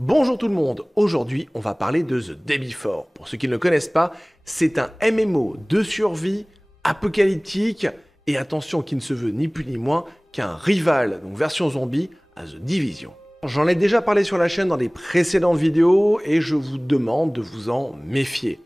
Bonjour tout le monde, aujourd'hui on va parler de The Day Before. Pour ceux qui ne le connaissent pas, c'est un MMO de survie apocalyptique et attention qui ne se veut ni plus ni moins qu'un rival, donc version zombie, à The Division. J'en ai déjà parlé sur la chaîne dans les précédentes vidéos et je vous demande de vous en méfier.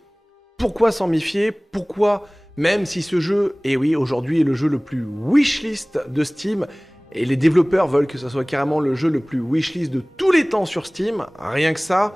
Pourquoi s'en méfier? Pourquoi, même si ce jeu, et oui aujourd'hui est le jeu le plus wishlist de Steam, et les développeurs veulent que ce soit carrément le jeu le plus wishlist de tous les temps sur Steam. Rien que ça,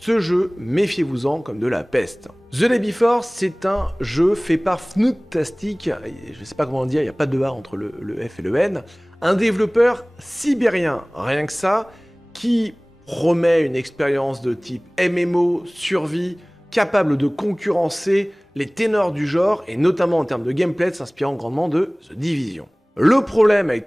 ce jeu, méfiez-vous-en comme de la peste. The Day Before, c'est un jeu fait par Fntastic, je ne sais pas comment dire, il n'y a pas de A entre le, F et le N, un développeur sibérien, rien que ça, qui promet une expérience de type MMO, survie, capable de concurrencer les ténors du genre, et notamment en termes de gameplay, s'inspirant grandement de The Division. Le problème avec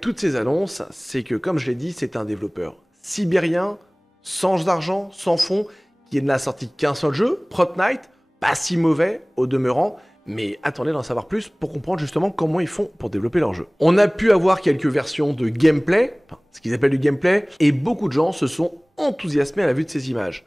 toutes ces annonces, c'est que, comme je l'ai dit, c'est un développeur sibérien, sans argent, sans fonds, qui n'a sorti qu'un seul jeu, Prot Night, pas si mauvais au demeurant, mais attendez d'en savoir plus pour comprendre justement comment ils font pour développer leur jeu. On a pu avoir quelques versions de gameplay, ce qu'ils appellent du gameplay, et beaucoup de gens se sont enthousiasmés à la vue de ces images.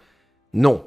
Non.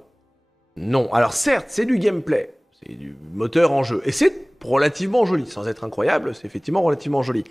Non. Alors certes, c'est du gameplay, c'est du moteur en jeu, et c'est relativement joli, sans être incroyable, c'est effectivement relativement joli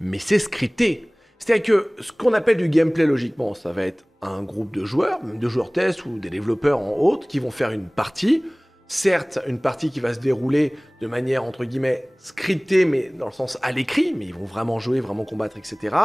mais c'est scripté. C'est-à-dire que ce qu'on appelle du gameplay logiquement, ça va être un groupe de joueurs, même de joueurs test ou des développeurs en haute, qui vont faire une partie. Certes, une partie qui va se dérouler de manière entre guillemets scriptée, mais dans le sens à l'écrit, mais ils vont vraiment jouer, vraiment combattre, etc.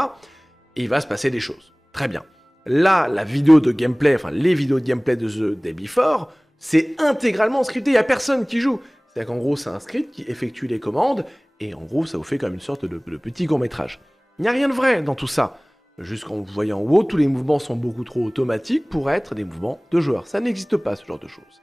Et il va se passer des choses. Très bien. Là, la vidéo de gameplay, enfin les vidéos de gameplay de The Day Before, c'est intégralement scripté, il n'y a personne qui joue. C'est-à-dire qu'en gros, c'est un script qui effectue les commandes, et en gros, ça vous fait comme une sorte de, petit court-métrage. Il n'y a rien de vrai dans tout ça. Jusqu'en vous voyant en haut, tous les mouvements sont beaucoup trop automatiques pour être des mouvements de joueurs. Ça n'existe pas, ce genre de choses.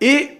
Et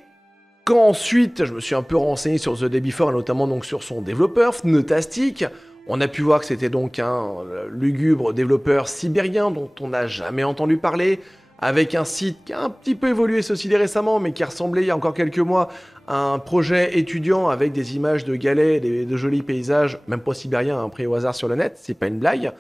quand ensuite, je me suis un peu renseigné sur The Day Before, et notamment donc sur son développeur, Fnotastic, on a pu voir que c'était donc un lugubre développeur sibérien dont on n'a jamais entendu parler, avec un site qui a un petit peu évolué, ceci dit récemment, mais qui ressemblait il y a encore quelques mois à un projet étudiant avec des images de galets, de jolis paysages, même pas sibériens, hein, pris au hasard sur le net, c'est pas une blague.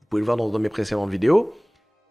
Vous pouvez le voir dans, mes précédentes vidéos.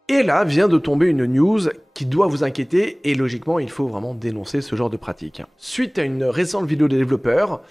Et là vient de tomber une news qui doit vous inquiéter et logiquement il faut vraiment dénoncer ce genre de pratique. Suite à une récente vidéo des développeurs,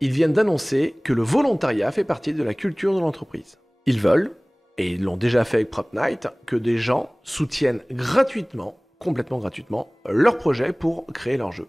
ils viennent d'annoncer que le volontariat fait partie de la culture de l'entreprise. Ils veulent, et ils l'ont déjà fait avec Prop Night, que des gens soutiennent gratuitement, complètement gratuitement, leur projet pour créer leur jeu.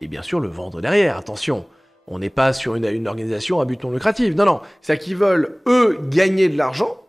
Et bien sûr, le vendre derrière, attention. On n'est pas sur une, organisation à but non lucratif. Non, non. C'est qu'ils veulent, eux, gagner de l'argent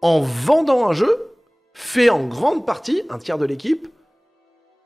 en vendant un jeu fait en grande partie, un tiers de l'équipe,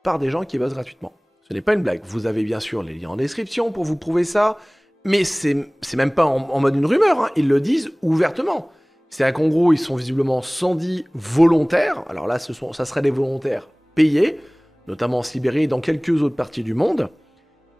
par des gens qui bossent gratuitement. Ce n'est pas une blague. Vous avez bien sûr les liens en description pour vous prouver ça, mais c'est même pas en, mode une rumeur, hein. ils le disent ouvertement. C'est-à-dire qu'en ils sont visiblement 110 volontaires. Alors là, ce sont, ça serait des volontaires payés, notamment en Sibérie et dans quelques autres parties du monde.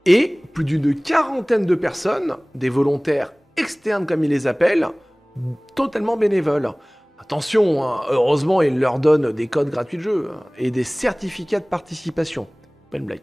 Et plus d'une quarantaine de personnes, des volontaires externes comme ils les appellent, totalement bénévoles. Attention, hein, heureusement, ils leur donnent des codes gratuits de jeu hein, et des certificats de participation. Pas blague.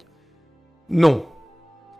Non.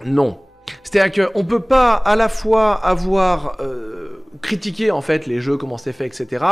Non. C'est-à-dire qu'on ne peut pas à la fois avoir euh, critiqué en fait les jeux, comment c'est fait, etc.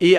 Et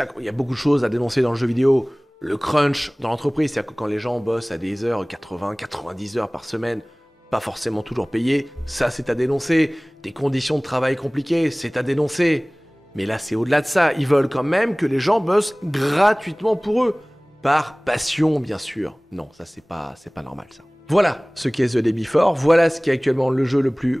il y a beaucoup de choses à dénoncer dans le jeu vidéo. Le crunch dans l'entreprise, c'est-à-dire que quand les gens bossent à des heures, 80, 90 heures par semaine, pas forcément toujours payé, ça c'est à dénoncer. Des conditions de travail compliquées, c'est à dénoncer. Mais là c'est au-delà de ça, ils veulent quand même que les gens bossent gratuitement pour eux. Par passion bien sûr. Non, ça c'est pas, c'est pas normal ça. Voilà ce qu'est The Day Before, voilà ce qui est actuellement le jeu le plus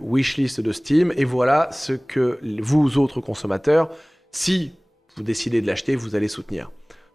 wishlist de Steam, et voilà ce que vous autres consommateurs, si vous décidez de l'acheter, vous allez soutenir.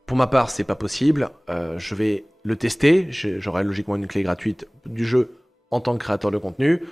Pour ma part, c'est pas possible. Euh, je vais le tester. J'aurai logiquement une clé gratuite du jeu en tant que créateur de contenu.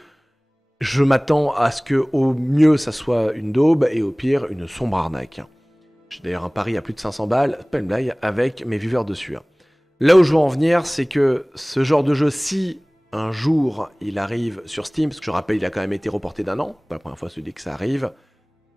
Je m'attends à ce que au mieux ça soit une daube et au pire une sombre arnaque. J'ai d'ailleurs un pari à plus de 500 balles, pas une blague, avec mes viewers dessus. Là où je veux en venir, c'est que ce genre de jeu, si un jour il arrive sur Steam, parce que je rappelle, il a quand même été reporté d'un an, pas la première fois celui que ça arrive,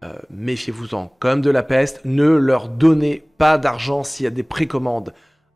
euh, méfiez-vous-en. Comme de la peste, ne leur donnez pas d'argent s'il y a des précommandes.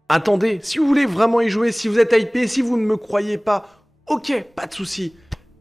Attendez, si vous voulez vraiment y jouer, si vous êtes hypé, si vous ne me croyez pas, Ok, pas de souci.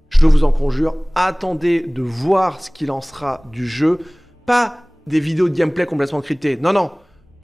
Je vous en conjure, attendez de voir ce qu'il en sera du jeu. Pas des vidéos de gameplay complètement cryptées. Non, non.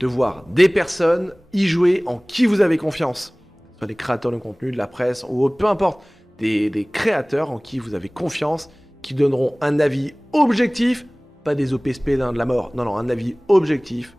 De voir des personnes y jouer en qui vous avez confiance. Soit les créateurs de contenu, de la presse, ou peu importe, des, créateurs en qui vous avez confiance, qui donneront un avis objectif, pas des OPSP de la mort, non, non, un avis objectif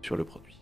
sur le produit.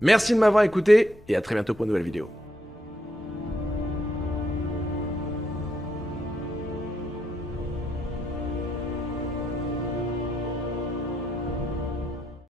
Merci de m'avoir écouté et à très bientôt pour une nouvelle vidéo.